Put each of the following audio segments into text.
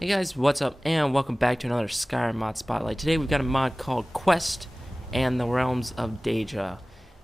Hey guys, what's up? And welcome back to another Skyrim mod spotlight. Today we've got a mod called Quest and the Realms of Daedra.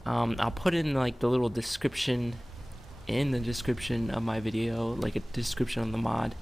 Um, I'll put in like the little description in the description of my video, like a description of the mod.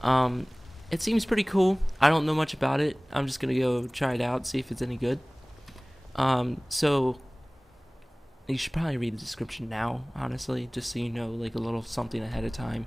Um, it seems pretty cool. I don't know much about it. I'm just gonna go try it out, see if it's any good. Um, so you should probably read the description now, honestly, just so you know like a little something ahead of time.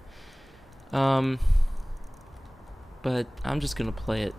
But I'm just gonna play it.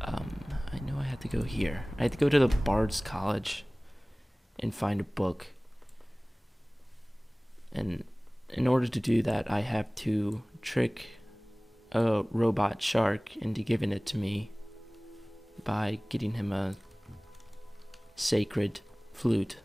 Um, I know I have to go here. I have to go to the Bard's College and find a book. And in order to do that, I have to trick a robot shark into giving it to me by getting him a sacred flute.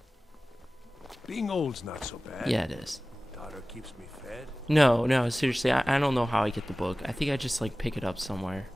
Being old's not so bad. Yeah, it is. Keeps me fed. No, no, seriously, I, I don't know how I get the book. I think I just like pick it up somewhere.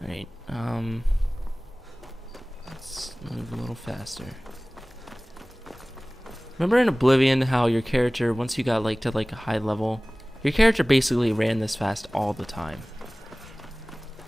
Alright, um let's move a little faster. Remember in Oblivion how your character once you got like to like a high level, your character basically ran this fast all the time.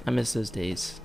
I miss those days.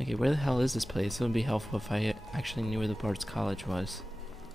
Okay, where the hell is this place? It would be helpful if I actually knew where the Bard's College was.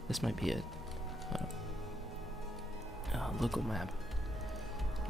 This might be it. Hold on. Local map.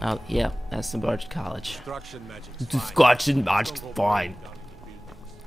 Oh, yeah, that's the Bard's College. Destruction magic's Destruction magic's fine.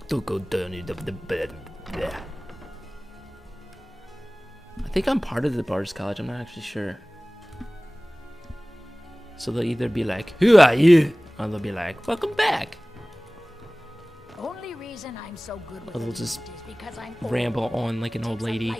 Don't go down into the bed. Yeah. I think I'm part of the Bard's College. I'm not actually sure. So they'll either be like, "Who are you?" or they'll be like, "Welcome back." Only reason I'm so good with Or they'll just is because I'm Ramble on like an old lady.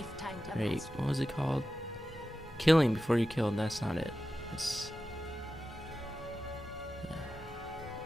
Right? What was it called? Killing before you killed. That's not it. It's.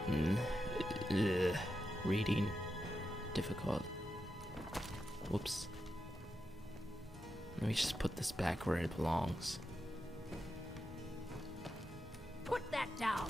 Mm, ugh, reading difficult. Whoops. Let me just put this back where it belongs. Put that down.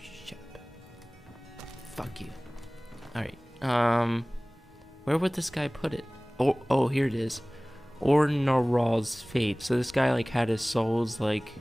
Shut up. Fuck you. Alright. Um where would this guy put it? Oh oh here it is. Ornarol's fate. So this guy like had his souls like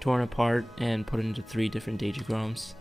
torn apart and put into three different Daedric realms.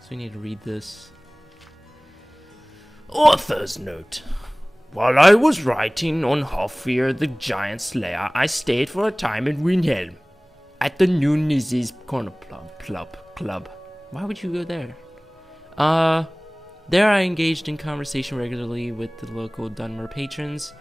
So we need to read this. Author's note. While I was writing on Halfir the Giant Slayer, I stayed for a time in Windhelm at the New Gnisis Corner Club. Club. Club. Why would you go there? Uh, there I engaged in conversation regularly with the local Dunmer patrons.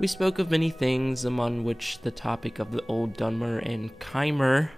We spoke of many things, among which the topic of the old Dunmer and Chimer,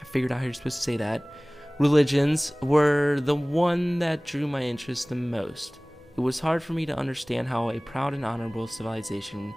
I figured out how you're supposed to say that, religions were the one that drew my interest the most. It was hard for me to understand how a proud and honorable civilization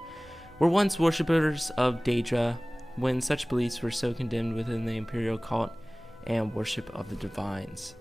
were once worshippers of Daedra when such beliefs were so condemned within the imperial cult and worship of the divines.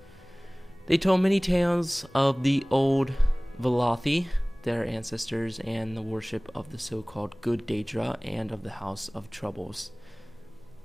They told many tales of the old Velothi, their ancestors, and the worship of the so called Good Daedra and of the House of Troubles.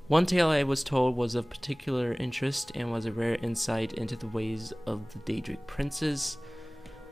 One tale I was told was of particular interest and was a rare insight into the ways of the Daedric princes.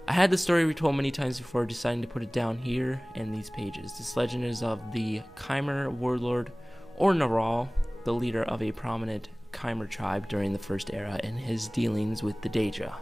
I had the story retold many times before deciding to put it down here in these pages. This legend is of the Chimer warlord Ornarol, the leader of a prominent Chimer tribe during the First Era, and his dealings with the Daedra.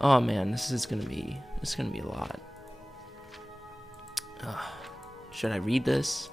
Oh man, this is gonna be this is gonna be a lot. Should I read this?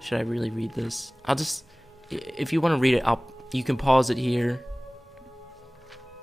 Should I really read this? I'll just if you want to read it, I'll you can pause it here.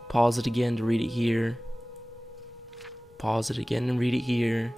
Pause it again to read it here. Pause it again and read it here.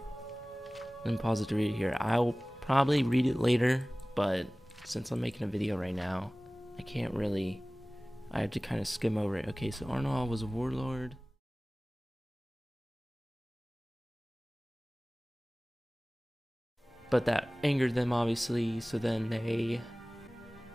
Then pause it to read it here. I'll probably read it later, but since I'm making a video right now, I can't really. I have to kind of skim over it. Okay, so Arnold was a warlord. But that angered them, obviously, so then they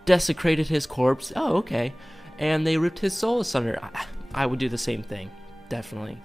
desecrated his corpse. Oh, okay. And they ripped his soul asunder. I, I would do the same thing, definitely.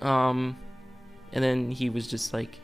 Um, and then he was just like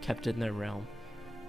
kept in their realm.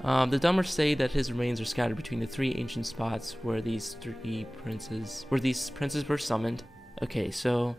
Um, the Dunmers say that his remains are scattered between the three ancient spots where these three princes, where these princes were summoned. Okay, so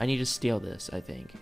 I need to steal this. I think.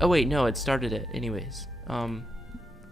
Oh wait, no, it started it. Anyways, um,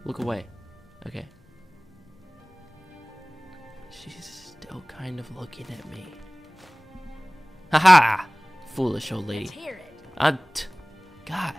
look away. Okay. She's still kind of looking at me. Haha! Foolish old lady. Let's hear it. Uh, God,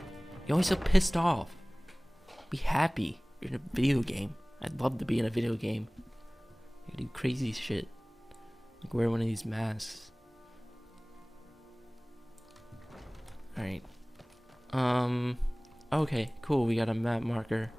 you're always so pissed off. Be happy. In a video game. I'd love to be in a video game. You do crazy shit. Like wear one of these masks. Alright. Um. Okay, cool. We got a map marker.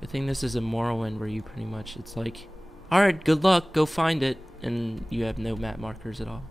Good thing this is a Morrowind where you pretty much, it's like, alright, good luck, go find it. And you have no map markers at all.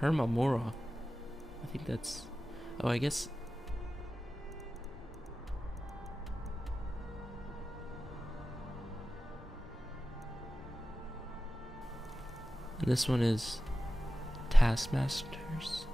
Hermaeus Mora. I think that's. Oh, I guess. And this one is Taskmasters.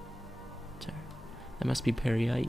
That must be Peryite.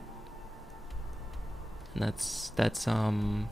And that's that's um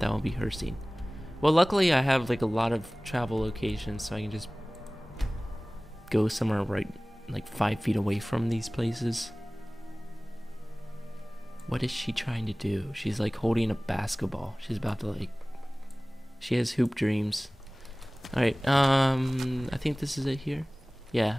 that will be Hircine. Well, luckily I have like a lot of travel locations, so I can just go somewhere right like five feet away from these places. What is she trying to do? She's like holding a basketball. She's about to like. She has hoop dreams. Alright, um. I think this is it here. Yeah.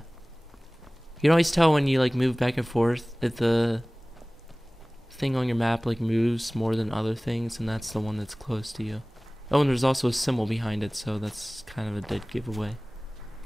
You can always tell when you like move back and forth that the thing on your map like moves more than other things, and that's the one that's close to you. Oh, and there's also a symbol behind it, so that's kind of a dead giveaway.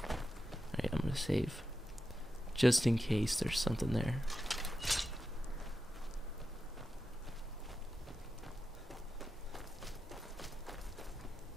Alright, I'm gonna save. Just in case there's something there.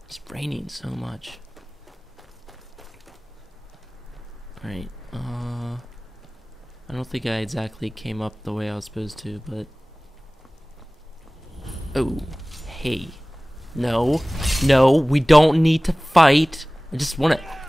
It's raining so much. Alright, uh... I don't think I exactly came up the way I was supposed to, but... Oh, hey. No, no, we don't need to fight. I just want to...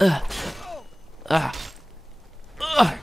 Uh, uh, uh,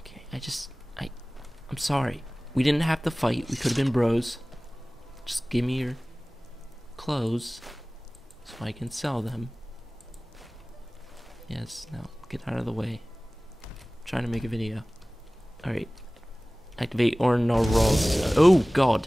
okay, I just, I, I'm sorry. We didn't have to fight. We could have been bros. Just give me your clothes so I can sell them. Yes, now get out of the way. I'm trying to make a video. Alright. Activate Ornarol's. Oh god.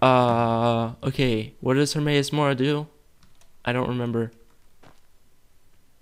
Uh, okay. What does Hermaeus Mora do? I don't remember.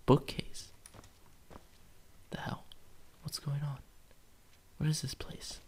Bookcase. The hell? What's going on? What is this place?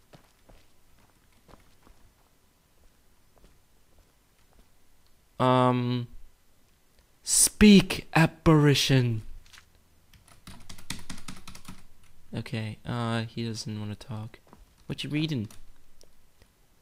Um. Speak, apparition. Okay, uh, he doesn't want to talk. What you reading?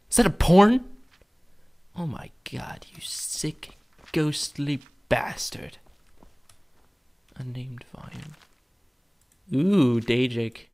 Is that a porn? Oh my god, you sick, ghostly bastard. Unnamed volume. Ooh, Dajic.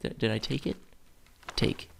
Did, did I take it? Take.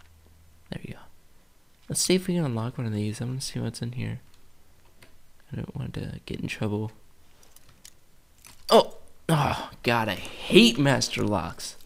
There you go. Let's see if we can unlock one of these. I want to see what's in here. I don't want to get in trouble. Oh! Oh, God, I hate master locks.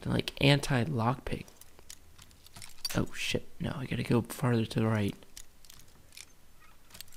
They're like anti-lockpick. Oh, shit. No, I gotta go farther to the right.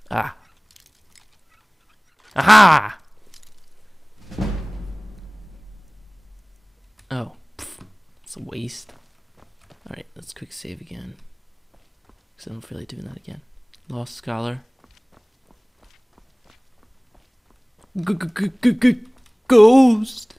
Ah. Aha! Oh, pff, it's a waste. Alright, let's quick save again. Because I don't feel like doing that again. Lost Scholar. G -g -g Ghost!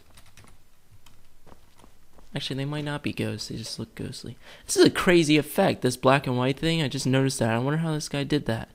Actually, they might not be ghosts. They just look ghostly. This is a crazy effect, this black and white thing. I just noticed that. I wonder how this guy did that.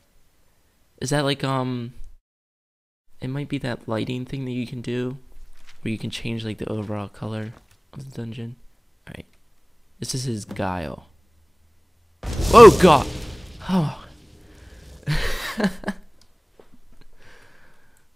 Is that like, um... It might be that lighting thing that you can do. Where you can change, like, the overall color of the dungeon. Alright. This is his guile. Oh, God! Oh.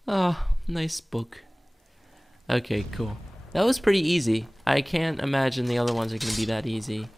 oh, nice book. Okay, cool. That was pretty easy. I can't imagine the other ones are going to be that easy.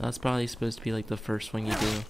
That's probably supposed to be like the first one you do.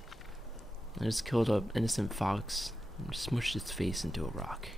I just killed an innocent fox and smushed its face into a rock.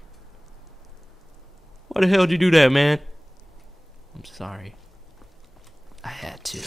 Why the hell did you do that, man? I'm sorry. I had to.